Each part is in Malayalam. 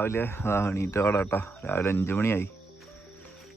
രാവിലെ അതാ എണീറ്റ പാടാ കേട്ടോ രാവിലെ അഞ്ച് മണിയായി.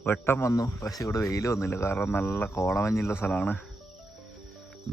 വെട്ടം വന്നു. പക്ഷേ ഇവിടെ വെയിൽ വന്നില്ല. കാരണം നല്ല കോളമഞ്ഞുള്ള സ്ഥലമാണ്.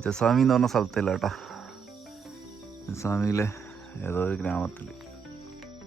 ജസാമി എന്ന് പറഞ്ഞ സ്ഥലത്തില്ല കേട്ടോ ജസാമിയിലെ ഏതോ ഒരു ഗ്രാമത്തിൽ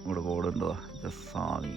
ഇവിടെ ബോർഡുണ്ടോ ജസാമി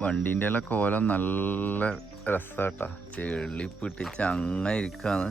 വണ്ടീന്റെ എല്ലാം കോലം നല്ല രസമാട്ടാ ചെളി പിടിച്ച് അങ്ങനെ ഇരിക്കാന്ന്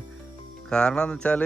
കാരണം എന്ന് വെച്ചാൽ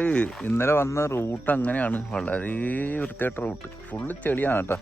ഇന്നലെ വന്ന റൂട്ട് അങ്ങനെയാണ്. വളരെ വൃത്തിയായിട്ട റൂട്ട്. ഫുള്ള് ചെളിയാണ് കേട്ടോ.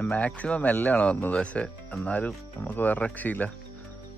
മാക്സിമം മെല്ലാണ് വന്നത് പക്ഷെ എന്നാലും നമുക്ക് വേറെ രക്ഷയില്ല.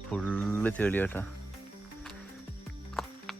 ഫുള്ള് ചെളിയാട്ടാ.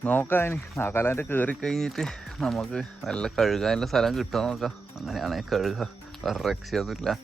നോക്കാം ഇനി. നാഗാലാൻഡ് കയറി കഴിഞ്ഞിട്ട് നമുക്ക് നല്ല കഴുകാനുള്ള സ്ഥലം കിട്ടുമോ നോക്കാം. അങ്ങനെയാണെങ്കിൽ കഴുക. വേറെ രക്ഷയൊന്നുമില്ല.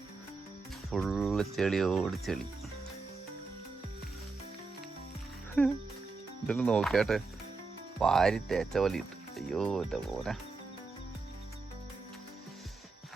ഫുള്ള് ചെളിയോട് ചെളി. ഇതെല്ലാം നോക്കിയാട്ടെ. വാരി തേച്ച പോലെ കിട്ടും അയ്യോ എന്റെ പോനെ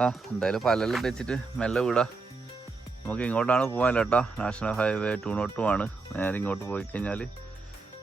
ആ എന്തായാലും പലെല്ലാം തെച്ചിട്ട് മെല്ലെ വിടാം. നമുക്ക് ഇങ്ങോട്ടാണ് പോകാൻ കേട്ടോ national highway two nought two ആണ്. നേരെ ഇങ്ങോട്ട് പോയി കഴിഞ്ഞാൽ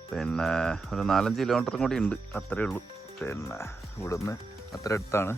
പിന്നെ ഒരു നാലഞ്ച് കിലോമീറ്റർ കൂടി ഉണ്ട്. അത്രേ ഉള്ളൂ. പിന്നെ ഇവിടുന്ന് അത്ര അടുത്താണ്.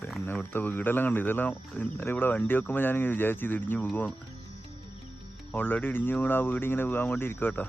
പിന്നെ ഇവിടുത്തെ വീടെല്ലാം കണ്ടു ഇതെല്ലാം ഇന്നലെ ഇവിടെ വണ്ടി വെക്കുമ്പോൾ ഞാനിങ്ങനെ വിചാരിച്ചു ഇത് ഇടിഞ്ഞ് പോകുമെന്ന് ഓൾറെഡി ഇടിഞ്ഞ് വീണ ആ വീട് ഇങ്ങനെ പോകാൻ വേണ്ടി ഇരിക്കും കേട്ടോ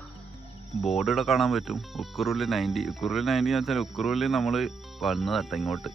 ബോർഡ് ഇവിടെ കാണാൻ പറ്റും. ഉക്കുറുൽ നയന്റി ഉക്കുറുൽ നയന്റി എന്ന് വെച്ചാൽ ഉക്കുറുൽ നമ്മൾ വന്നതട്ട ഇങ്ങോട്ട്.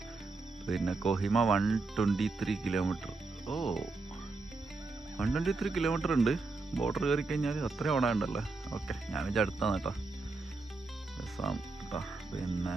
പിന്നെ Kohima one twenty three kilometre ഓ വൺ ട്വന്റി ത്രീ കിലോമീറ്റർ ഉണ്ട്. ബോർഡർ കയറി കഴിഞ്ഞാൽ അത്രയും ഓടാൻ ഉണ്ടല്ലേ ഓക്കെ ഞാൻ വെച്ചാൽ അടുത്താണ് കേട്ടോ. രസം കേട്ടോ. പിന്നെ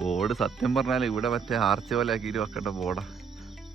ബോർഡ് സത്യം പറഞ്ഞാൽ ഇവിടെ മറ്റേ ആർച്ച പോലെ ആക്കിയിട്ട് വെക്കേണ്ട ബോർഡാ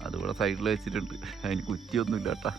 അതിവിടെ സൈഡിൽ വെച്ചിട്ടുണ്ട്. അതിന് കുറ്റിയൊന്നുമില്ല കേട്ടോ.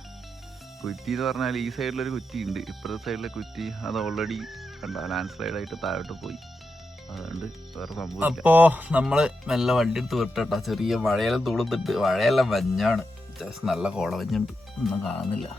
കുറ്റി എന്ന് പറഞ്ഞാൽ ഈ സൈഡിലൊരു കുറ്റി ഉണ്ട് ഇപ്പുറത്തെ സൈഡിലെ കുറ്റി അത് ഓൾറെഡി കണ്ട? ലാൻഡ് സ്ലൈഡായിട്ട് താഴോട്ട് പോയി. അപ്പോ നമ്മൾ മെല്ലെ വണ്ടി എടുത്ത് വിട്ടട്ടാ. ചെറിയ മഴയെല്ലാം തുളുത്തിട്ട് മഴയെല്ലാം വഞ്ഞാണ്. അത്യാവശ്യം നല്ല കോടമഞ്ഞുണ്ട് ഒന്നും കാണുന്നില്ല.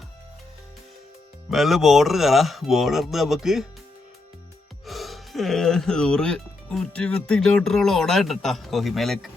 മെല്ലെ ബോർഡർ കയറാ ബോർഡറിന് നമുക്ക് നൂറ് നൂറ്റി പത്ത് കിലോമീറ്ററോളം ഓടായിട്ടാ കോഹിമയിലേക്ക്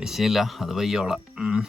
വിഷയമില്ല. അത് പയ്യെ ഓടാം. ഉം.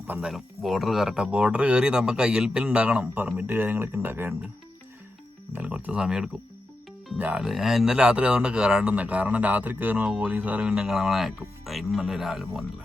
അപ്പം എന്തായാലും ബോർഡർ കയറട്ടെ ബോർഡർ കയറി നമുക്ക് ഐ എൽ പി ഉണ്ടാക്കണം പെർമിറ്റ് കാര്യങ്ങളൊക്കെ ഉണ്ടാക്കാനുണ്ട്. എന്തായാലും കുറച്ച് സമയം എടുക്കും ഞാൻ ഞാൻ ഇന്നലെ രാത്രി അതുകൊണ്ട് കയറാണ്ടെന്നെ കാരണം രാത്രി കയറുമ്പോൾ പോലീസുകാർ പിന്നെ കാണാൻ അയക്കും. അതിന് നല്ല രാവിലെ പോകുന്നില്ല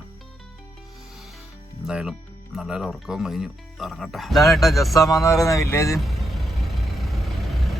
എന്തായാലും നല്ലൊരു ഉറക്കവും കഴിഞ്ഞു. ഇറങ്ങട്ടെ ഇതാണ് കേട്ടോ ജസ്സാമ എന്ന് പറയുന്ന വില്ലേജ്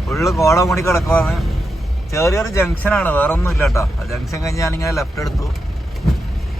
ഫുള്ള് കോട മൂടി കിടക്കുവാണ്. ചെറിയൊരു ജംഗ്ഷനാണ് വേറെ ഒന്നും ഇല്ല കേട്ടോ. ആ ജംഗ്ഷൻ കഴിഞ്ഞ് ഞാനിങ്ങനെ ലെഫ്റ്റ് എടുത്തു.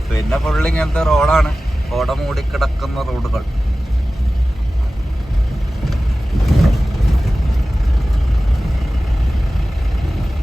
പിന്നെ ഫുള്ള് ഇങ്ങനത്തെ റോഡാണ് കോട മൂടി കിടക്കുന്ന റോഡുകൾ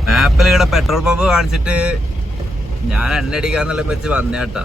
മാപ്പിൽ ഇവിടെ പെട്രോൾ പമ്പ് കാണിച്ചിട്ട് ഞാൻ എണ്ണ അടിക്കാന്നെല്ലാം വെച്ച് വന്നേട്ടാ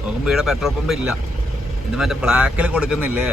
നോക്കുമ്പോ ഇവിടെ പെട്രോൾ പമ്പ് ഇല്ല. ഇത് മറ്റേ ബ്ലാക്കിൽ കൊടുക്കുന്നില്ലേ?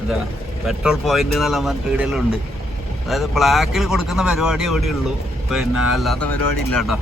എന്താ പെട്രോൾ പോയിന്റ് എന്നുള്ള ഉണ്ട്. അതായത് ബ്ലാക്കിൽ കൊടുക്കുന്ന പരിപാടി ഇവിടെ ഉള്ളൂ. പിന്നെ അല്ലാത്ത പരിപാടി ഇല്ല കേട്ടോ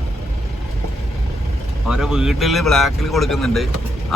ഓരോ വീട്ടിൽ ബ്ലാക്കിൽ കൊടുക്കുന്നുണ്ട്.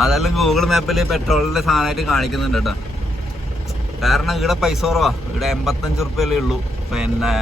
അതെല്ലാം ഗൂഗിൾ മാപ്പിൽ പെട്രോളിന്റെ സാധനമായിട്ട് കാണിക്കുന്നുണ്ട് കേട്ടോ കാരണം ഇവിടെ പൈസ കുറവാ. ഇവിടെ എൺപത്തഞ്ച് റുപ്യല്ലേ ഉള്ളൂ. പിന്നെ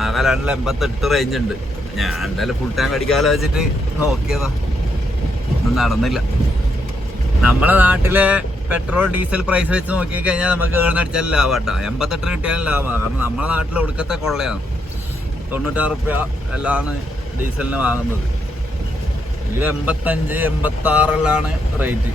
നാഗാലാൻഡിൽ എൺപത്തെട്ട് റേഞ്ച് ഉണ്ട്. ഞാൻ എന്തായാലും ഫുൾ ടാങ്ക് അടിക്കാലോ വെച്ചിട്ട് നോക്കിയതാ. ഒന്നും നടന്നില്ല. നമ്മളെ നാട്ടിലെ പെട്രോൾ ഡീസൽ പ്രൈസ് വെച്ച് നോക്കി കഴിഞ്ഞാൽ നമുക്ക് കേടുന്നടിച്ചാൽ അടിച്ചാൽ ലാഭാട്ടാ എൺപത്തെട്ട് കിട്ടിയാലും ലാഭമാണ് കാരണം നമ്മളെ നാട്ടിൽ ഒടുക്കത്തെ കൊള്ളയാണ്. തൊണ്ണൂറ്റാറ് റുപ്യ എല്ലാമാണ് ഡീസലിന് വാങ്ങുന്നത്. ഇതിൽ എൺപത്തഞ്ച് എൺപത്താറെല്ലാം റേറ്റ്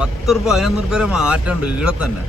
പത്ത് റുപ്യ പതിനൊന്ന് റുപ്യ വരെ മാറ്റമുണ്ട്. ഇവിടെ തന്നെ.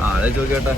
ആ അതെ ചോദിക്കട്ടെ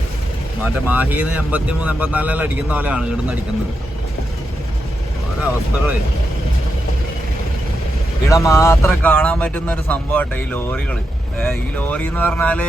മറ്റേ മാഹിന്ന് എൺപത്തി മൂന്ന് എൺപത്തിനാലിലെല്ലാം അടിക്കുന്ന പോലെയാണ് ഇവിടുന്ന് അടിക്കുന്നത്. ഓരോ അവസ്ഥകളെ ഇവിടെ മാത്രം കാണാൻ പറ്റുന്ന ഒരു സംഭവമാട്ടെ ഈ ലോറികൾ ഈ ലോറി എന്ന് പറഞ്ഞാൽ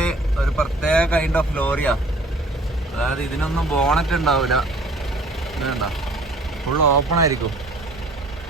ഒരു പ്രത്യേക കൈൻഡ് ഓഫ് ലോറിയാ. അതായത് ഇതിനൊന്നും ബോണറ്റ് ഉണ്ടാവില്ല ഇതുണ്ട ഫുൾ ഓപ്പൺ ആയിരിക്കും.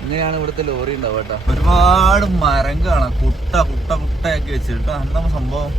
ഇങ്ങനെയാണ് ഇവിടുത്തെ ലോറി ഉണ്ടാവുക കേട്ടോ. ഒരുപാട് മരം കാണാം. കുട്ട കുട്ട കുട്ടയാക്കി വെച്ചിട്ട് എന്താ സംഭവം?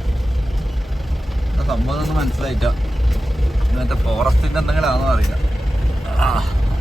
സംഭവം ഒന്നും മനസ്സിലായിട്ട മറ്റേ ഫോറസ്റ്റിന്റെ എന്തെങ്കിലും ആണോ അറിയില്ല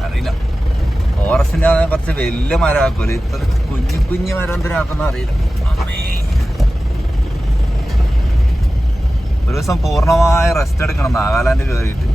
അറിയില്ല. ഫോറസ്റ്റിന്റെ ആണെങ്കിൽ കുറച്ച് വലിയ മരം ആക്കുമല്ല ഇത്ര കുഞ്ഞു കുഞ്ഞു മരം എന്തിനാക്കുന്ന അറിയില്ല. ഒരു ദിവസം പൂർണമായ റെസ്റ്റ് എടുക്കണം നാഗാലാൻഡ് കയറിയിട്ട്.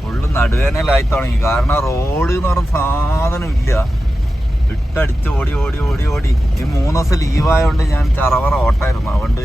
ഫുള്ള് നടുവേനയിലായി തുടങ്ങി. കാരണം റോഡ് എന്ന് പറഞ്ഞ സാധനം ഇല്ല. ഇട്ടടിച്ച് ഓടി ഓടി ഓടി ഓടി. ഈ മൂന്ന് ദിവസം ലീവായതുകൊണ്ട് ഞാൻ ചറവറ ഓട്ടായിരുന്നു. അതുകൊണ്ട്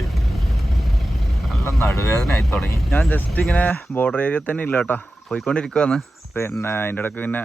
നല്ല നടുവേദന ആയി തുടങ്ങി. ഞാൻ ജസ്റ്റ് ഇങ്ങനെ ബോർഡർ ഏരിയ തന്നെ ഇല്ല കേട്ടോ പോയിക്കൊണ്ടിരിക്കുവാന്ന് പിന്നെ അതിന്റെ ഇടയ്ക്ക് പിന്നെ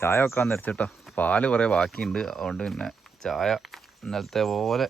ചായ വെക്കാൻ നിരച്ചിട്ടോ പാൽ കുറേ ബാക്കിയുണ്ട്. അതുകൊണ്ട് പിന്നെ ചായ ഇന്നലത്തെ പോലെ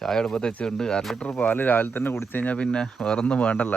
ചായ എടുപ്പത്ത് വെച്ചിട്ടുണ്ട്. അര ലിറ്റർ പാൽ രാവിലെ തന്നെ കുടിച്ചു കഴിഞ്ഞാൽ പിന്നെ വേറൊന്നും വേണ്ടല്ല.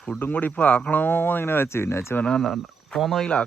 ഫുഡും കൂടി ഇപ്പോൾ ആക്കണോന്ന് ഇങ്ങനെ വെച്ച്. പിന്നെ വെച്ച് പറഞ്ഞാൽ പോകുന്ന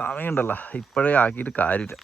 സമയമുണ്ടല്ലോ. ഇപ്പോഴേ ആക്കിയിട്ട് കാര്യമില്ല.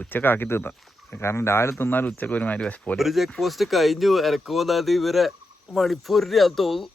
ഉച്ചക്കാക്കി തിന്നാം. കാരണം രാവിലെ തിന്നാൽ ഉച്ചയ്ക്ക് ഒരുമാതിരി വിശപ്പോലെ ഒരു ചെക്ക് പോസ്റ്റ് കഴിഞ്ഞു. ഇറക്കുമ്പോൾ ഇവരെ മണിപ്പൂരിനകത്ത് തോന്നുന്നു.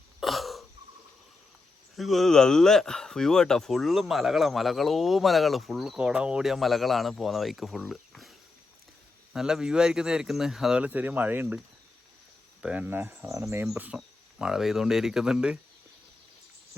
നല്ല വ്യൂ കേട്ടോ ഫുള്ള് മലകളാണ് മലകളോ മലകൾ. ഫുള്ള് കോട ഓടിയ മലകളാണ് പോകുന്ന വഴിക്ക് ഫുള്ള് നല്ല വ്യൂ ആയിരിക്കുന്നതായിരിക്കുന്നത് അതുപോലെ ചെറിയ മഴയുണ്ട്. പിന്നെ അതാണ് മെയിൻ പ്രശ്നം. മഴ പെയ്തുകൊണ്ടേ ഇരിക്കുന്നുണ്ട്.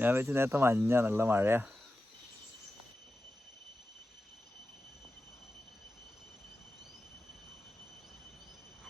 ഞാൻ വെച്ച് നേരത്തെ മഞ്ഞ. നല്ല മഴയാ.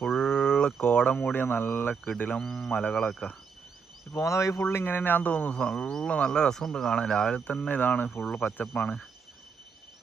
ഫുള്ള് കോട മൂടിയ നല്ല കിടിലം മലകളൊക്കെ. ഈ പോകുന്ന വഴി ഫുള്ള് ഇങ്ങനെ തന്നെയാന്ന് തോന്നുന്നു. നല്ല നല്ല രസമുണ്ട് കാണാൻ. രാവിലെ തന്നെ ഇതാണ്. ഫുള്ള് പച്ചപ്പാണ്.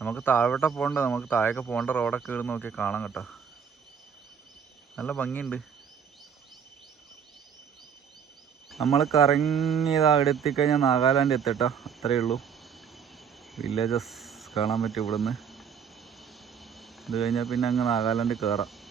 നമുക്ക് താഴോട്ടെ പോകണ്ട നമുക്ക് താഴേക്ക് പോകേണ്ട റോഡൊക്കെ ഇടുന്ന് നോക്കിയാൽ കാണാം കേട്ടോ. നല്ല ഭംഗിയുണ്ട്. നമ്മൾ കറങ്ങിയത് അവിടെ എത്തിക്കഴിഞ്ഞാൽ നാഗാലാൻഡ് എത്തട്ടോ അത്രയേ ഉള്ളൂ. വില്ലേജസ് കാണാൻ പറ്റും ഇവിടുന്ന്. ഇത് കഴിഞ്ഞാൽ പിന്നെ അങ്ങ് നാഗാലാൻഡ് കയറാം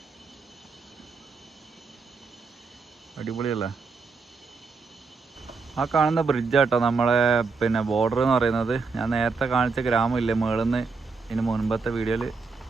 അടിപൊളിയല്ലേ? ആ കാണുന്ന ബ്രിഡ്ജ് ബ്രിഡ്ജാട്ടോ നമ്മളെ പിന്നെ ബോർഡർ എന്ന് പറയുന്നത്. ഞാൻ നേരത്തെ കാണിച്ച ഗ്രാമമില്ലേ മേളിൽ നിന്ന് ഇതിന് മുൻപത്തെ വീഡിയോയിൽ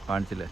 കാണിച്ചില്ലേ?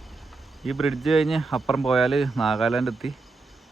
ഈ ബ്രിഡ്ജ് കഴിഞ്ഞ് അപ്പുറം പോയാൽ നാഗാലാൻഡ് എത്തി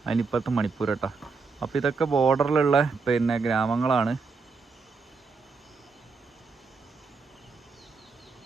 അതിനിപ്പുറത്ത് മണിപ്പൂർ കേട്ടോ അപ്പോൾ ഇതൊക്കെ ബോർഡറിലുള്ള പിന്നെ ഗ്രാമങ്ങളാണ്.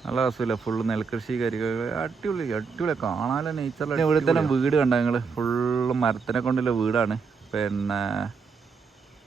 നല്ല രസമില്ല ഫുള്ള് നെൽകൃഷി കരികൾ അടിപൊളി അടിപൊളി കാണാൻ നേച്ചറിൽ ഇവിടെ തന്നെ വീട് കണ്ട നിങ്ങൾ ഫുള്ള് മരത്തിനെ കൊണ്ടുള്ള വീടാണ്. പിന്നെ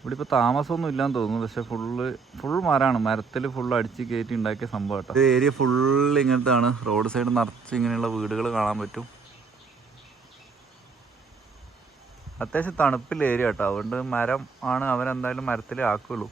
ഇവിടെ ഇപ്പോൾ താമസമൊന്നും ഇല്ലാന്ന് തോന്നുന്നു. പക്ഷെ ഫുള്ള് ഫുൾ മരമാണ് മരത്തിൽ ഫുള്ള് അടിച്ച് കയറ്റി ഉണ്ടാക്കിയ സംഭവം കേട്ടോ. ഇത് ഏരിയ ഫുള്ള് ഇങ്ങനത്തെ ആണ് റോഡ് സൈഡ് നിറച്ച് ഇങ്ങനെയുള്ള വീടുകൾ കാണാൻ പറ്റും. അത്യാവശ്യം തണുപ്പില്ല ഏരിയ കേട്ടോ. അതുകൊണ്ട് മരം ആണ് അവരെന്തായാലും മരത്തിലേ ആക്കുള്ളൂ.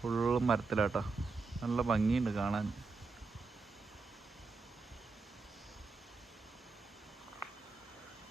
ഫുള്ള് മരത്തിലാട്ടോ. നല്ല ഭംഗിയുണ്ട് കാണാൻ.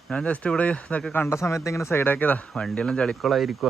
ഞാൻ ജസ്റ്റ് ഇവിടെ ഇതൊക്കെ കണ്ട സമയത്ത് ഇങ്ങനെ സൈഡാക്കിയതാ വണ്ടിയെല്ലാം ചളിക്കുളമായിരിക്കുക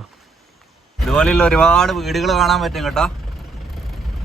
ഇതുപോലെയുള്ള ഒരുപാട് വീടുകൾ കാണാൻ പറ്റും കേട്ടോ.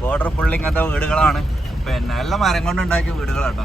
ബോർഡർ ഫുള്ളി ഇങ്ങനത്തെ വീടുകളാണ്. പിന്നെ എല്ലാം മരം കൊണ്ട് ഉണ്ടാക്കിയ വീടുകളാട്ടോ.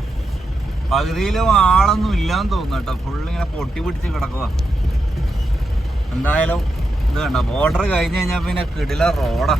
പകുതിയിലും ആളൊന്നും ഇല്ലാന്ന് തോന്നുന്നു കേട്ടോ. ഫുള്ള് ഇങ്ങനെ പൊട്ടി പിടിച്ച് കിടക്കുക എന്തായാലും ഇത് കണ്ട? ബോർഡർ കഴിഞ്ഞ് കഴിഞ്ഞാൽ പിന്നെ കിടില റോഡാ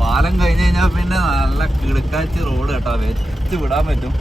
പാലം കഴിഞ്ഞ് കഴിഞ്ഞാൽ പിന്നെ നല്ല കിടുക്കാച്ച് റോഡ് കേട്ടോ. വെച്ച് വിടാൻ പറ്റും.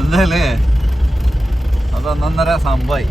എന്തായാലേ? അത് ഒന്നൊന്നര സംഭവമായി.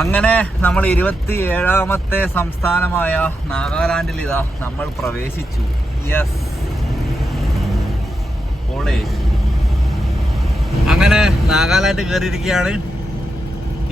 അങ്ങനെ നമ്മൾ ഇരുപത്തി ഏഴാമത്തെ സംസ്ഥാനമായ നാഗാലാൻഡിൽ ഇതാ നമ്മൾ പ്രവേശിച്ചു. യെസ് അങ്ങനെ നാഗാലാൻഡ് കയറിയിരിക്കുകയാണ്.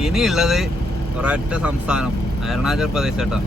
ഇനിയുള്ളത് ഒരൊറ്റ സംസ്ഥാനം അരുണാചൽ പ്രദേശ് കേട്ടോ.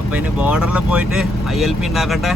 അപ്പൊ ഇനി ബോർഡറിൽ പോയിട്ട് ഐ എൽ പി ഉണ്ടാക്കട്ടെ.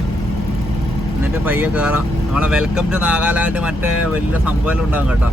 എന്നിട്ട് പയ്യെ കയറാം നമ്മളെ വെൽക്കം ടു നാഗാലാൻഡ് മറ്റേ വലിയ സംഭവം ഉണ്ടാകും കേട്ടോ.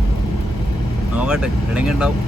നോക്കട്ടെ എവിടെയെങ്കിലും ഉണ്ടാവും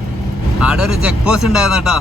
അവിടെ ഒരു ചെക്ക് പോസ്റ്റ് ഉണ്ടായിരുന്നു കേട്ടോ.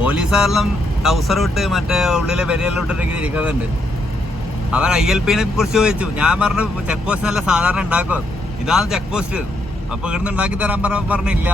പോലീസുകാരെല്ലാം ടൗസർ വിട്ട് മറ്റേ ഉള്ളിലെ വെരിയെല്ലാം ഇട്ടിട്ട് ഇങ്ങനെ ഇരിക്കുന്നുണ്ട്. അവർ ഐ എൽ പിനെ കുറിച്ച് ചോദിച്ചു. ഞാൻ പറഞ്ഞു ചെക്ക് പോസ്റ്റ് നല്ല സാധാരണ ഉണ്ടാക്കോ? ഇതാണ് ചെക്ക് പോസ്റ്റ് അപ്പോൾ ഇവിടുന്ന് ഉണ്ടാക്കി തരാൻ പറഞ്ഞ പറഞ്ഞില്ല.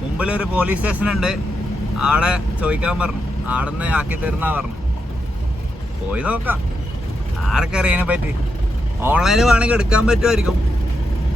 മുമ്പിൽ ഒരു പോലീസ് സ്റ്റേഷൻ ഉണ്ട്. ആടെ ചോദിക്കാൻ പറഞ്ഞു. ആടെ ആക്കി തരുന്ന പറഞ്ഞു. പോയി നോക്കാം. ആരൊക്കെ അറിയാനെ പറ്റി ഓൺലൈനിൽ വേണമെങ്കിൽ എടുക്കാൻ പറ്റുമായിരിക്കും.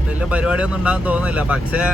വലിയ പരിപാടിയൊന്നും ഉണ്ടാകും തോന്നുന്നില്ല. പക്ഷേ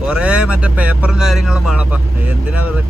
കൊറേ മറ്റേ പേപ്പറും കാര്യങ്ങളും വേണപ്പാ. എന്തിനാ വെറുതെ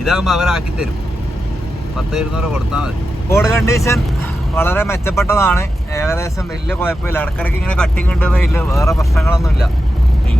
ഇതാകുമ്പോ അവരാക്കി തരും. പത്ത് ഇരുന്നൂറ് കൊടുത്താൽ മതി. ബോർഡ് കണ്ടീഷൻ വളരെ മെച്ചപ്പെട്ടതാണ്. ഏകദേശം വലിയ കുഴപ്പമില്ല. ഇടക്കിടക്ക് ഇങ്ങനെ കട്ടിങ് ഉണ്ടെന്നേ ഇല്ല. വേറെ പ്രശ്നങ്ങളൊന്നുമില്ല.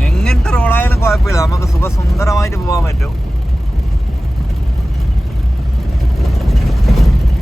എങ്ങനത്തെ റോഡായാലും കുഴപ്പമില്ല. നമുക്ക് സുഖസുന്ദരമായിട്ട് പോകാൻ പറ്റും.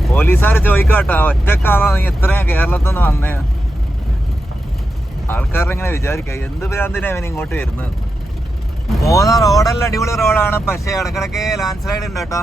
പോലീസുകാർ ചോദിക്കാട്ടോ ഒറ്റക്കാണോ നീ ഇത്രയും കേരളത്തിൽ നിന്ന് വന്നേ? ആൾക്കാരിങ്ങനെ വിചാരിക്കുക എന്ത് ഭ്രാന്തിനാ ഇവൻ ഇങ്ങോട്ട് വരുന്നത്? പോകുന്ന റോഡെല്ലാം അടിപൊളി റോഡാണ് പക്ഷേ ഇടക്കിടക്ക് ലാൻഡ് സ്ലൈഡ് ഉണ്ട് കേട്ടോ.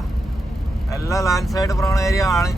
എല്ലാ ലാൻഡ് സ്ലൈഡ് പ്രോൺ ഏരിയ ആണ്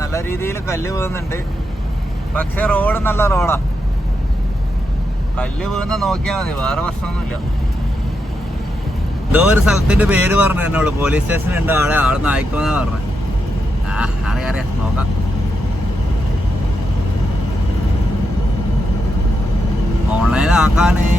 നല്ല രീതിയിൽ കല്ല് വീഴുന്നുണ്ട്. പക്ഷേ റോഡ് നല്ല റോഡാ കല്ല് വീഴുന്ന നോക്കിയാൽ മതി വേറെ പ്രശ്നമൊന്നുമില്ല. ഇതോ ഒരു സ്ഥലത്തിന്റെ പേര് പറഞ്ഞു എന്നോട് പോലീസ് സ്റ്റേഷൻ ഉണ്ട് ആളെ ആളെന്ന് അയക്കുമെന്നാ പറഞ്ഞത് ആ അറിയാം അറിയാം. ഓൺലൈൻ ആക്കാനേ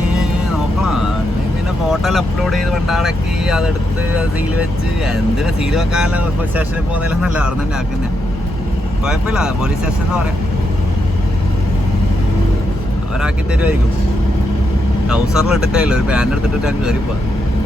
നോക്കണം. അല്ലെങ്കിൽ പിന്നെ ഫോട്ടോയിൽ അപ്ലോഡ് ചെയ്ത് പണ്ടാടക്കി അതെടുത്ത് സീൽ വെച്ച് എന്തിനാ സീൽ വെക്കാനുള്ള സ്റ്റേഷനിൽ പോകുന്നില്ലെന്നല്ല അവിടെ തന്നെ ആക്കുന്നേ. കുഴപ്പമില്ല പോലീസ് സ്റ്റേഷൻ എന്ന് പറയാം. അവരാക്കി തരുമായിരിക്കും ട്രൗസറിൽ ഇട്ടിട്ടേ ഒരു പാന്റ് എടുത്തിട്ട് ഞാൻ കയറിപ്പോ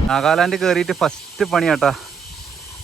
നാഗാലാൻഡ് കയറിയിട്ട് ഫസ്റ്റ് പണിയാട്ടാ.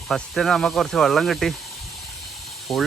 ഫസ്റ്റ് തന്നെ നമുക്ക് കുറച്ച് വെള്ളം കിട്ടി. ഫുൾ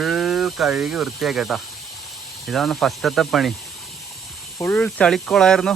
കഴുകി വൃത്തിയാക്കേട്ടാ ഇതാണ് ഫസ്റ്റത്തെ പണി. ഫുൾ ചളിക്കുളമായിരുന്നു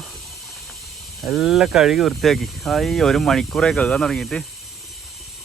എല്ലാം കഴുകി വൃത്തിയാക്കി. ഈ ഒരു മണിക്കൂറേ കഴുകാൻ തുടങ്ങിയിട്ട്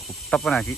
കുട്ടപ്പനാക്കി.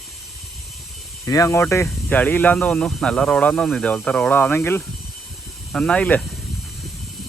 ഇനി അങ്ങോട്ട് ചളിയില്ലാന്ന് തോന്നുന്നു. നല്ല റോഡാന്ന് തോന്നുന്നു. ഇതേപോലത്തെ റോഡാണെങ്കിൽ നന്നായില്ലേ?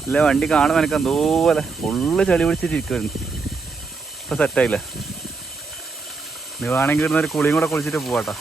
അല്ലേ വണ്ടി കാണുമ്പോൾ എനിക്ക് എന്തോപോലെ ഫുള്ള് ചളി പിടിച്ചിട്ടിരിക്കുമായിരുന്നു ഇപ്പം സെറ്റായില്ലേ നീ വേണമെങ്കിൽ ഇരുന്നൊരു കുളിയും കൂടെ കുളിച്ചിട്ട് പോവാട്ടോ.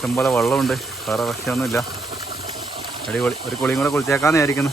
ഇഷ്ടംപോലെ വെള്ളമുണ്ട്. വേറെ പ്രശ്നമൊന്നുമില്ല. അടിപൊളി. ഒരു കുളിയും കൂടെ കുളിച്ചേക്കാന്ന് വിചാരിക്കുന്നു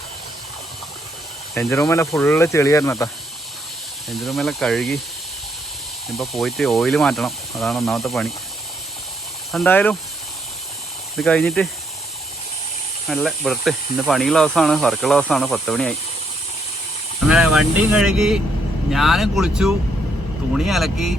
എഞ്ചിൻ റൂമെല്ലാം ഫുള്ള് ചെളിയായിരുന്നു കേട്ടോ. എഞ്ചിൻ റൂമെല്ലാം കഴുകി ഇപ്പോൾ പോയിട്ട് ഓയിൽ മാറ്റണം. അതാണ് ഒന്നാമത്തെ പണി. എന്തായാലും ഇത് കഴിഞ്ഞിട്ട് നല്ല വിടട്ട് ഇന്ന് പണിയുള്ള ദിവസമാണ്. വർക്കുള്ള ദിവസമാണ്. പത്ത് മണിയായി. അങ്ങനെ വണ്ടിയും കഴുകി ഞാനും കുളിച്ചു. തുണി അലക്കി.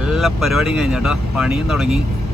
എല്ലാ പരിപാടിയും കഴിഞ്ഞേട്ടാ പണിയും തുടങ്ങി.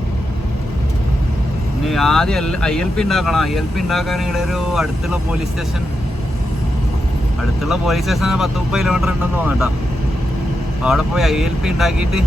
ഇനി ആദ്യം ഐ എൽ പി ഉണ്ടാക്കണം. ഐ എൽ പി ഉണ്ടാക്കാൻ ഒരു അടുത്തുള്ള പോലീസ് സ്റ്റേഷൻ അടുത്തുള്ള പോലീസ് സ്റ്റേഷൻ പത്ത് മുപ്പത് കിലോമീറ്റർ ഉണ്ടെന്ന് തോന്നട്ടാ അവിടെ പോയി ഐ എൽ പി ഉണ്ടാക്കിയിട്ട്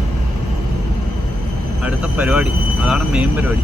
അടുത്ത പരിപാടി. അതാണ് മെയിൻ പരിപാടി.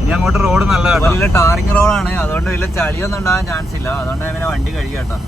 ഇനി അങ്ങോട്ട് റോഡ് നല്ല വലിയ ടാറിങ് റോഡാണ് അതുകൊണ്ട് വലിയ ചളിയൊന്നും ഉണ്ടാകാൻ ചാൻസ് ഇല്ല. അതുകൊണ്ട് അങ്ങനെ വണ്ടി കഴുകട്ടോ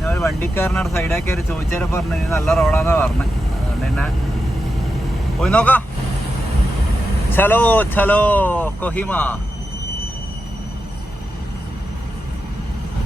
ഞാൻ ഒരു വണ്ടിക്കാരനോട് സൈഡാക്കി ചോദിച്ചാൽ പറഞ്ഞു നല്ല റോഡാന്നാ പറഞ്ഞത് അതുകൊണ്ട് തന്നെ പോയി നോക്കാം ചലോ ചലോ കൊഹിമ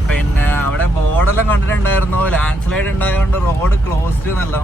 പിന്നെ അവിടെ ബോർഡെല്ലാം കണ്ടിട്ടുണ്ടായിരുന്നു. ലാൻഡ് സ്ലൈഡ് ഉണ്ടായതുകൊണ്ട് റോഡ് ക്ലോസ്ഡ് എന്നല്ല.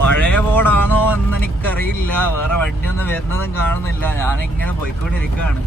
പഴയ ബോർഡാണോ എന്ന് എനിക്കറിയില്ല. വേറെ വണ്ടിയൊന്നും വരുന്നതും കാണുന്നില്ല. ഞാനിങ്ങനെ പോയിക്കൊണ്ടിരിക്കുകയാണ്.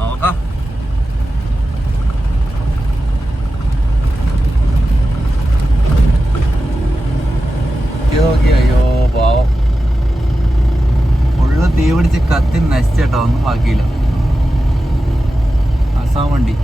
നോക്കാം. ഇത് നോക്കി അയ്യോ. പാവം. ഫുള്ള് തീ പിടിച്ച് കത്തി നശിച്ചേട്ടോ ഒന്നും ബാക്കിയില്ല. അസാം വണ്ടി.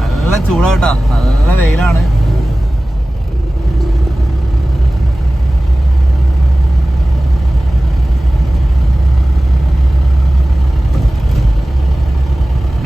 നല്ല ചൂടാട്ടാ നല്ല വെയിലാണ്.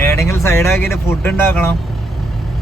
ഏതെങ്കിലും സൈഡാക്കിയിട്ട് ഫുഡ് ഉണ്ടാക്കണം.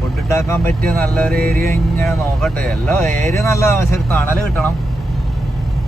ഫുഡ് പറ്റിയ നല്ലൊരു ഏരിയ ഇങ്ങനെ നോക്കട്ടെ. എല്ലാ ഏരിയ നല്ല പക്ഷെ തണൽ കിട്ടണം.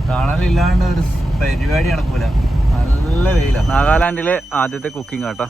തണലില്ലാണ്ട് ഒരു പരിപാടി നടക്കൂല. നല്ല വെയിലാണ് നാഗാലാൻഡിലെ ആദ്യത്തെ കുക്കിംഗ് കേട്ടോ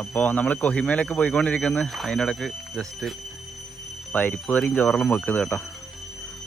അപ്പോൾ നമ്മൾ കൊഹിമയിലൊക്കെ പോയിക്കൊണ്ടിരിക്കുന്നത് ഇടയ്ക്ക് ജസ്റ്റ് പരിപ്പ് കറിയും ചോറെല്ലാം വെക്കുന്നത് കേട്ടോ.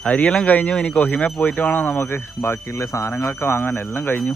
അരിയെല്ലാം കഴിഞ്ഞു. ഇനി കൊഹിമ പോയിട്ട് വേണം നമുക്ക് ബാക്കിയുള്ള സാധനങ്ങളൊക്കെ വാങ്ങാൻ. എല്ലാം കഴിഞ്ഞു.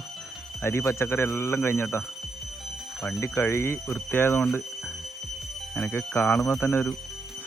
അരി പച്ചക്കറി എല്ലാം കഴിഞ്ഞു കേട്ടോ. വണ്ടി കഴുകി വൃത്തിയായതുകൊണ്ട് എനിക്ക് കാണുമ്പോൾ തന്നെ ഒരു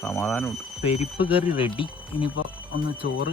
സമാധാനമുണ്ട്. പരിപ്പ് കറി റെഡി ഇനിയിപ്പോൾ ഒന്ന് ചോറ്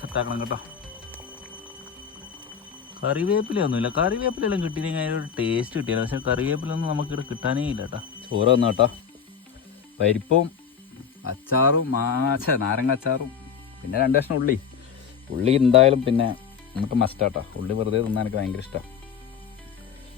സെറ്റാക്കണം കേട്ടോ. കറിവേപ്പിലൊന്നുമില്ല കറിവേപ്പിലെല്ലാം കിട്ടിയില്ലെങ്കിൽ അതിനൊരു ടേസ്റ്റ് കിട്ടിയില്ല. പക്ഷെ കറിവേപ്പിലൊന്നും നമുക്കിവിടെ കിട്ടാനേ ഇല്ല കേട്ടോ. ചോറ് വന്നു കേട്ടോ? പരിപ്പും അച്ചാറും മാച്ച നാരങ്ങ അച്ചാറും പിന്നെ രണ്ട് കഷ്ണം ഉള്ളി. ഉള്ളി എന്തായാലും പിന്നെ നമുക്ക് മസ്റ്റാട്ടോ ഉള്ളി വെറുതെ തിന്നാൻ എനിക്ക് ഭയങ്കര ഇഷ്ടമാണ്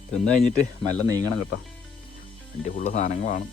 തിന്നു കഴിഞ്ഞിട്ട് മെല്ലെ നീങ്ങണം കേട്ടോ. എന്റെ ഫുള്ള് സാധനങ്ങളാണ്.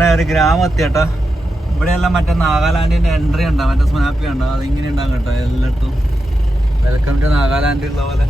അങ്ങനെ ഒരു ഗ്രാമം എത്തിയട്ടോ ഇവിടെയെല്ലാം മറ്റേ നാഗാലാൻഡിന്റെ എൻട്രി ഉണ്ടോ മറ്റേ സ്നാപ്പി ഉണ്ടോ അതിങ്ങനെ ഉണ്ടാകും കേട്ടോ എല്ലായിടത്തും. വെൽക്കം ടു നാഗാലാൻഡ് ഉള്ള പോലെ.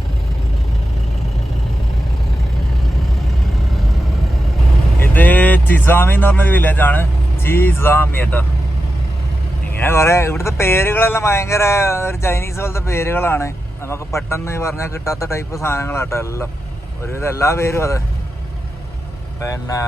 ഇത് ചിസാമി എന്ന് പറഞ്ഞൊരു വില്ലേജ് ആണ്. ചിസാമി കേട്ടോ. ഇങ്ങനെ കുറെ ഇവിടുത്തെ പേരുകളെല്ലാം ഭയങ്കര ഒരു ചൈനീസ് പോലത്തെ പേരുകളാണ്. നമുക്ക് പെട്ടെന്ന് പറഞ്ഞാൽ കിട്ടാത്ത ടൈപ്പ് സാധനങ്ങളാട്ടോ എല്ലാം. ഒരുവിധം എല്ലാ പേരും അതെ. പിന്നെ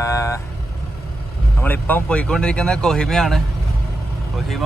നമ്മളിപ്പം പോയിക്കൊണ്ടിരിക്കുന്നത് കൊഹിമയാണ്. കൊഹിമ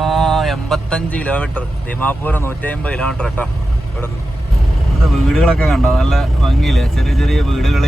എൺപത്തഞ്ച് കിലോമീറ്റർ ദിമാപൂർ നൂറ്റി അമ്പത് കിലോമീറ്റർ കേട്ടോ ഇവിടെ ഇവിടെ വീടുകളൊക്കെ കണ്ടോ? നല്ല ഭംഗിയില്ലേ? ചെറിയ ചെറിയ വീടുകൾ.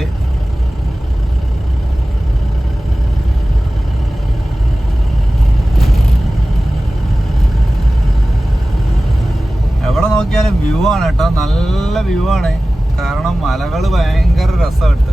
എവിടെ നോക്കിയാലും വ്യൂ ആണ് കേട്ടോ നല്ല വ്യൂ ആണ്. കാരണം മലകൾ ഭയങ്കര രസമുണ്ട്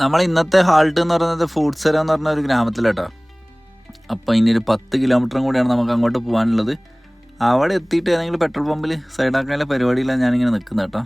നമ്മൾ ഇന്നത്തെ ഹാൾട്ട് എന്ന് പറയുന്നത് ഫൂഡ്സര എന്ന് പറഞ്ഞ ഒരു ഗ്രാമത്തിലാട്ടോ. അപ്പോൾ ഇനി ഒരു പത്ത് കിലോമീറ്ററും കൂടിയാണ് നമുക്ക് അങ്ങോട്ട് പോകാനുള്ളത്. അവിടെ എത്തിയിട്ട് ഏതെങ്കിലും പെട്രോൾ പമ്പിൽ സൈഡാക്കാനുള്ള പരിപാടിയില്ല ഞാനിങ്ങനെ നിൽക്കുന്നത് കേട്ടോ.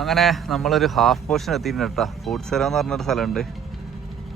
അങ്ങനെ നമ്മളൊരു ഹാഫ് പോർഷൻ എത്തിയിട്ടുണ്ട് കേട്ടോ. ഫൂഡ്സര എന്ന് പറഞ്ഞൊരു സ്ഥലമുണ്ട്.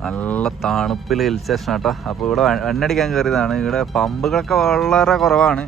നല്ല തണുപ്പിൽ ഹിൽ സ്റ്റേഷൻ കേട്ടോ അപ്പോൾ ഇവിടെ എണ്ണടിക്കാൻ കയറിയതാണ്. ഇവിടെ പമ്പുകളൊക്കെ വളരെ കുറവാണ്.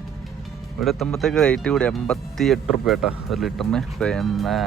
ഇവിടെ എത്തുമ്പോഴത്തേക്ക് റേറ്റ് കൂടി എൺപത്തി എട്ട് റുപ്യ കേട്ടോ ഒരു ലിറ്ററിന്. പിന്നെ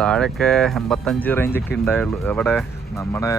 താഴെയൊക്കെ എൺപത്തഞ്ച് റേഞ്ചൊക്കെ ഉണ്ടായുള്ളൂ. എവിടെ? നമ്മുടെ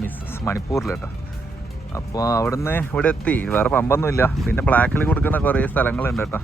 മിസ്സസ് മണിപ്പൂരിൽ കേട്ടോ അപ്പോൾ അവിടുന്ന് ഇവിടെ എത്തി. വേറെ പമ്പൊന്നുമില്ല. പിന്നെ ബ്ലാക്കിൽ കൊടുക്കുന്ന കുറേ സ്ഥലങ്ങളുണ്ട് കേട്ടോ.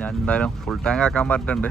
ഞാൻ എന്തായാലും ഫുൾ ടാങ്ക് ആക്കാൻ പറഞ്ഞിട്ടുണ്ട്.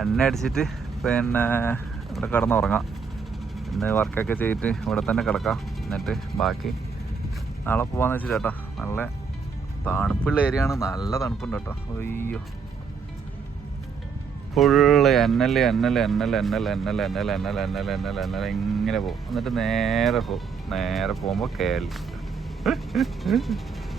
എണ്ണ അടിച്ചിട്ട് പിന്നെ ഇവിടെ കിടന്നുറങ്ങാം. ഇന്ന് വർക്കൊക്കെ ചെയ്തിട്ട് ഇവിടെ തന്നെ കിടക്കാം. എന്നിട്ട് ബാക്കി നാളെ പോകാമെന്ന് വെച്ചിട്ട്. കേട്ടോ നല്ല തണുപ്പുള്ള ഏരിയ ആണ്. നല്ല തണുപ്പുണ്ട് കേട്ടോ. അയ്യോ. ഫുള്ള് എന്നൽ എന്നൽ എന്നൽ എന്നൽ എന്നൽ എന്നൽ എന്നൽ എന്നൽ എന്നൽ എന്നൽ ഇങ്ങനെ പോകും എന്നിട്ട് നേരെ പോകും നേരെ പോകുമ്പോൾ കേൽ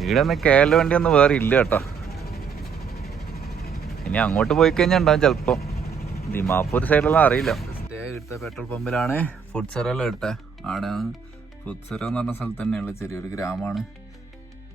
ഇവിടെ ഒന്ന് കേൽ വണ്ടി ഒന്നും വേറെ ഇല്ല കേട്ടോ ഇനി അങ്ങോട്ട് പോയി കഴിഞ്ഞാൽ ഉണ്ടാവും ചിലപ്പോൾ ദിമാപ്പൂർ സൈഡിലെല്ലാം അറിയില്ല സ്റ്റേ എടുത്ത പെട്രോൾ പമ്പിലാണ് ഫുഡ്സറെല്ലാം ആടെ അവിടെ ഫുഡ്സറ എന്ന് പറഞ്ഞ സ്ഥലത്ത് തന്നെയുള്ള ചെറിയൊരു ഗ്രാമമാണ്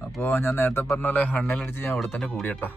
അപ്പോൾ ഞാൻ നേരത്തെ പറഞ്ഞ പോലെ ഹണ്ണിലടിച്ച് ഞാൻ ഇവിടെ തന്നെ കൂടി കേട്ടോ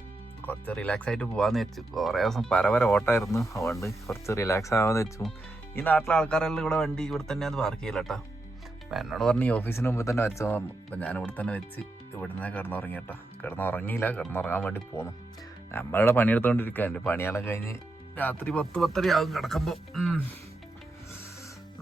കുറച്ച് റിലാക്സ് ആയിട്ട് പോകാമെന്ന് വെച്ചു. കുറേ ദിവസം പരവര ഓട്ടമായിരുന്നു. അതുകൊണ്ട് കുറച്ച് റിലാക്സ് ആവാന്ന് വെച്ചു. ഈ നാട്ടിലെ ആൾക്കാരെല്ലാം ഇവിടെ വണ്ടി ഇവിടെ തന്നെ അത് പാർക്ക് ചെയ്യില്ല കേട്ടോ അപ്പം എന്നോട് പറഞ്ഞു ഈ ഓഫീസിന് മുമ്പ് തന്നെ വെച്ചോ. അപ്പം ഞാൻ ഇവിടെ തന്നെ വെച്ച് ഇവിടെ നിന്നേ കിടന്നുറങ്ങി കേട്ടോ കിടന്നുറങ്ങിയില്ല കിടന്നുറങ്ങാൻ വേണ്ടി പോന്നു. നമ്മളിവിടെ പണിയെടുത്തോണ്ടിരിക്കുക എന്റെ പണിയെല്ലാം കഴിഞ്ഞ് രാത്രി പത്ത് പത്തര ആകും കിടക്കുമ്പോൾ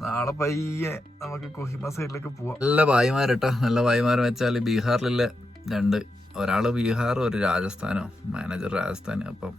നാളെ പയ്യെ നമുക്ക് കൊഹിമ സൈഡിലേക്ക് പോവാം. നല്ല ഭായിമാരട്ടോ. നല്ല ഭായിമാർ വെച്ചാൽ ബീഹാറിലുള്ള രണ്ട് ഒരാൾ ബീഹാർ ഒരു രാജസ്ഥാനോ. മാനേജർ രാജസ്ഥാൻ അപ്പം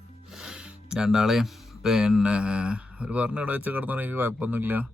രണ്ടാളെയും പിന്നെ ഒരു പറഞ്ഞ ഇവിടെ വെച്ച് കിടന്നുറങ്ങി കുഴപ്പമൊന്നുമില്ല.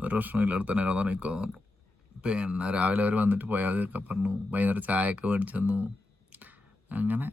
ഒരു പ്രശ്നമില്ല ഇവിടെ തന്നെ കിടന്നുറങ്ങിക്കോന്നു പിന്നെ രാവിലെ അവർ വന്നിട്ട് പോയാതൊക്കെ പറഞ്ഞു. വൈകുന്നേരം ചായയൊക്കെ മേടിച്ചു തന്നു. അങ്ങനെ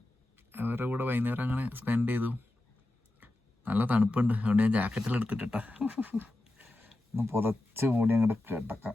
അവരുടെ കൂടെ വൈകുന്നേരം അങ്ങനെ സ്പെൻഡ് ചെയ്തു. നല്ല തണുപ്പുണ്ട്. അതുകൊണ്ട് ഞാൻ ജാക്കറ്റിൽ എടുത്തിട്ടാ ഒന്ന് പുതച്ച് മൂടി അങ്ങോട്ട് കിടക്കാം.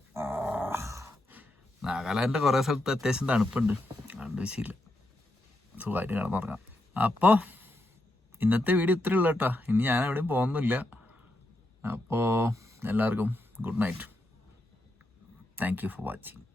നാഗാലാൻഡിന്റെ കുറേ സ്ഥലത്ത് അത്യാവശ്യം തണുപ്പുണ്ട്. അതുകൊണ്ട് വിഷയമില്ല സുഖമായിട്ട് കിടന്നുറങ്ങാം അപ്പോൾ ഇന്നത്തെ വീഡിയോ ഇത്രയേ ഉള്ളൂ കേട്ടോ. ഇനി ഞാൻ എവിടെയും പോകുന്നില്ല. അപ്പോൾ എല്ലാവർക്കും good night thank you for watching